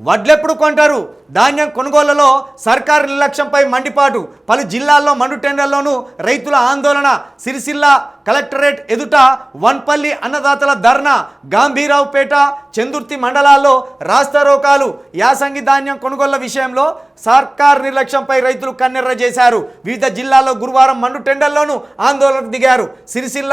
వడ్లెప్పుడు కొంటారు? ధాన్యం కొనుగోళ్ళలో సర్కారు నిర్లక్ష్యంపై మండిపాటు. పలు జిల్లాల్లో మండు టెండర్లోనూ రైతుల ఆందోళన సిరిసిల్ల కలెక్టరేట్ ఎదుట వన్పల్లి అన్నదాతల ధర్నా గాంభీరావుపేట చందుర్తి మండలాల్లో రాస్తారోకాలు యాసంగి ధాన్యం కొనుగోళ్ళ విషయంలో సర్కార్ నిర్లక్ష్యంపై రైతులు కన్నెర్ర చేశారు. వివిధ జిల్లాల్లో గురువారం మండు టెండర్లోనూ ఆందోళనకు దిగారు. సిరిసిల్ల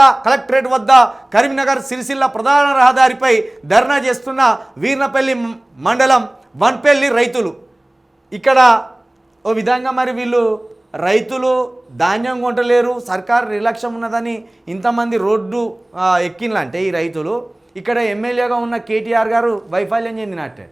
కలెక్టరేట్ వద్ద కరీంనగర్ సిరిసిల్ల ప్రధాన రహదారిపై ధర్నా చేస్తున్న వీర్నపల్లి మండలం వన్పల్లి రైతులు. ఇక్కడ ఓ విధంగా మరి వీళ్ళు రైతులు ధాన్యం కొంటలేరు సర్కారు నిర్లక్ష్యం ఉన్నదని ఇంతమంది రోడ్డు ఎక్కిన్లంటే ఈ రైతులు. ఇక్కడ ఎమ్మెల్యేగా ఉన్న కేటీఆర్ గారు వైఫల్యం చెందినట్టే.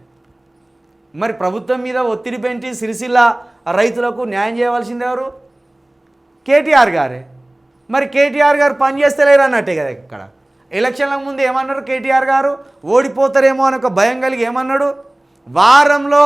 మరి ప్రభుత్వం మీద ఒత్తిడి పెంచి సిరిసిల్ల రైతులకు న్యాయం చేయవలసింది ఎవరు? కేటీఆర్ గారే. మరి కేటీఆర్ గారు పని చేస్తలేరు అన్నట్టే కదా ఇక్కడ. ఎలక్షన్ల ముందు ఏమన్నారు కేటీఆర్ గారు? ఓడిపోతారేమో అని ఒక భయం కలిగి ఏమన్నాడు? వారంలో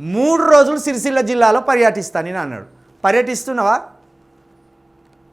మూడు రోజులు సిరిసిల్ల జిల్లాలో పర్యటిస్తానని అన్నాడు. పర్యటిస్తున్నావా?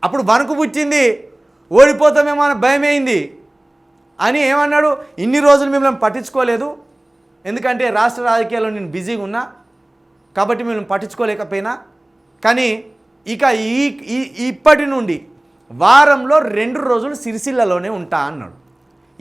అప్పుడు వణుకు పుట్టింది ఓడిపోతామేమో అని భయమైంది అని ఏమన్నాడు? ఇన్ని రోజులు మిమ్మల్ని పట్టించుకోలేదు. ఎందుకంటే రాష్ట్ర రాజకీయాల్లో నేను బిజీగా ఉన్నా కాబట్టి మిమ్మల్ని పట్టించుకోలేకపోయినా. కానీ ఇక ఈ ఈ- ఇప్పటి నుండి వారంలో రెండు రోజులు సిరిసిల్లలోనే ఉంటా అన్నాడు.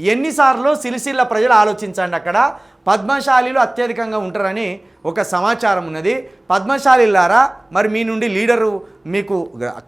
ఎన్నిసార్లు సిరిసిల్ల ప్రజలు ఆలోచించండి అక్కడ? పద్మశాలీలు అత్యధికంగా ఉంటారని ఒక సమాచారం ఉన్నది. పద్మశాలిలారా మరి మీ నుండి లీడరు మీకు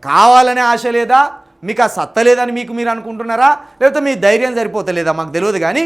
కావాలనే ఆశ లేదా? మీకు ఆ సత్త లేదని మీకు మీరు అనుకుంటున్నారా? లేకపోతే మీ ధైర్యం సరిపోతలేదా? మాకు తెలియదు కానీ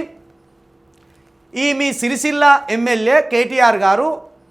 ఈ మీ సిరిసిల్ల ఎమ్మెల్యే కేటీఆర్ గారు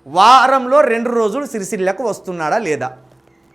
వారంలో రెండు రోజులు సిరిసిల్లకు వస్తున్నాడా లేదా?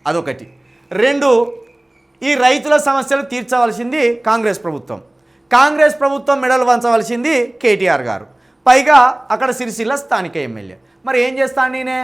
అదొకటి. రెండు ఈ రైతుల సమస్యలు తీర్చవలసింది కాంగ్రెస్ ప్రభుత్వం. కాంగ్రెస్ ప్రభుత్వం మెడలు వంచవలసింది కేటీఆర్ గారు. పైగా అక్కడ సిరిసిల్ల స్థానిక ఎమ్మెల్యే. మరి ఏం చేస్తాను నేనే?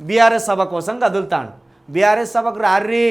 బీఆర్ఎస్ సభ కోసం కదులుతాను. బీఆర్ఎస్ సభకు రార్రి.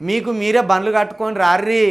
మీకు మీరే బండ్లు కట్టుకొని రార్రి.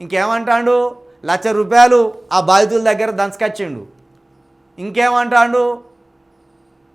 ఇంకేమంటాడు? లక్ష రూపాయలు ఆ బాధితుల దగ్గర దంచకొచ్చిండు. ఇంకేమంటాడు?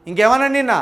ఇంకేమన్నా నిన్న?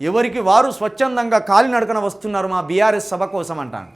ఎవరికి వారు స్వచ్ఛందంగా కాలినడకన వస్తున్నారు మా బీఆర్ఎస్ సభ కోసం అంటాను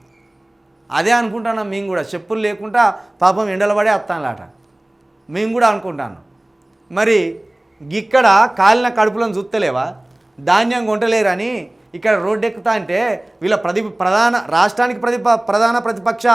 అదే అనుకుంటున్నాం మేము కూడా. చెప్పులు లేకుండా పాపం ఎండలబడే వస్తానులాట మేము కూడా అనుకుంటాను. మరి ఇక్కడ కాలిన కడుపులను చూస్తలేవా ధాన్యం కొంటలేరని ఇక్కడ రోడ్డు ఎక్కుతా అంటే వీళ్ళ ప్రతి ప్రధాన రాష్ట్రానికి ప్రతి ప్రధాన ప్రతిపక్ష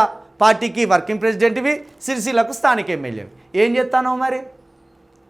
పార్టీకి వర్కింగ్ ప్రెసిడెంట్వి సిరిసిల్లకు స్థానిక ఎమ్మెల్యేవి. ఏం చేస్తానో మరి?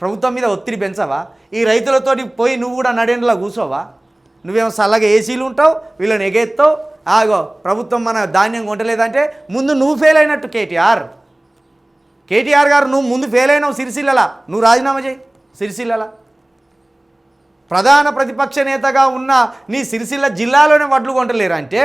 ప్రభుత్వం మీద ఒత్తిడి పెంచవా? ఈ రైతులతోటి పోయి నువ్వు కూడా నడేండ్లా కూర్చోవా నువ్వేమో చల్లగా ఏసీలు ఉంటావు వీళ్ళని ఎగేత్తావు. ఆగో ప్రభుత్వం మన ధాన్యం కొంటలేదంటే ముందు నువ్వు ఫెయిల్ అయినట్టు కేటీఆర్. కేటీఆర్ గారు నువ్వు ముందు ఫెయిల్ అయినావు సిరిసిల్లలా నువ్వు రాజీనామా చేయి సిరిసిల్లలా ప్రధాన ప్రతిపక్ష నేతగా ఉన్న నీ సిరిసిల్ల జిల్లాలోనే వడ్లు కొంటలేరు అంటే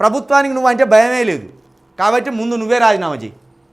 ప్రభుత్వానికి నువ్వు అంటే భయమే లేదు. కాబట్టి ముందు నువ్వే రాజీనామా చేయి.